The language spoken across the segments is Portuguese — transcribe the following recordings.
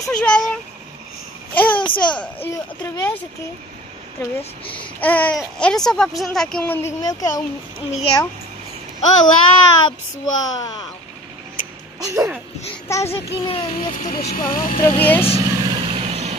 Alfajada. Eu sou. eu- outra vez aqui. Outra vez. Ah, era só para apresentar aqui um amigo meu que é o Miguel. Olá, pessoal! Estás aqui na minha futura escola outra vez.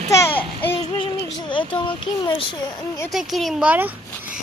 Tá, os meus amigos estão aqui, mas eh, eu tenho que ir embora.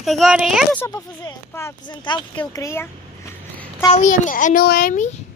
Agora era só para fazer, para apresentar o que ele queria. Está ali a, a Noemi.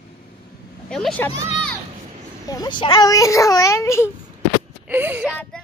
É uma chata. É uma chata. Está ali a Noemi. Fui!